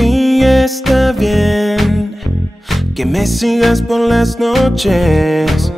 Y está bien que me sigas por las noches.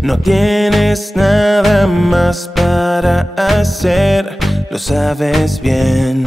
No tienes nada más para hacer, lo sabes bien.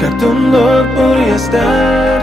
Cartoon Dog podría estar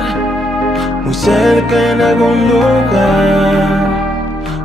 muy cerca en algún lugar,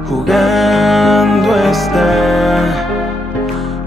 jugando está.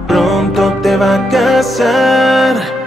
Pronto te va a casar.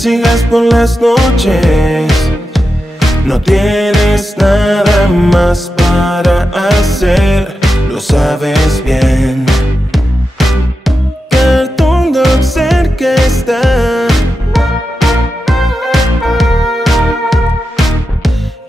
Sigas por las noches. No tienes nada más para hacer, lo sabes bien. Cartoon Dog cerca está.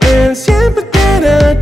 Él siempre te hará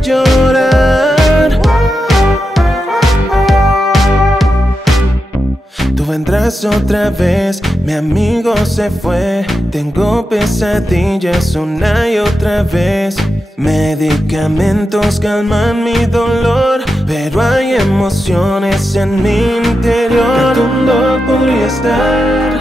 vendrás otra vez, mi amigo se fue. Tengo pesadillas una y otra vez. Medicamentos calman mi dolor, pero hay emociones en mi interior. Dog podría estar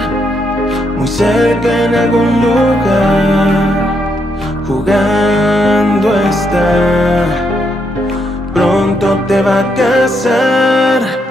muy cerca en algún lugar, jugando está. Pronto te va a casar.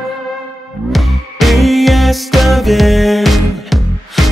Está bien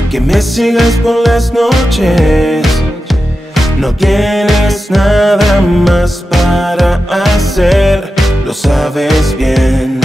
que me sigas por las noches. No tienes nada más para hacer, lo sabes bien.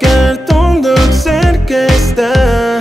Cartoon Dog cerca está.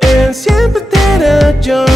Él siempre te llorar.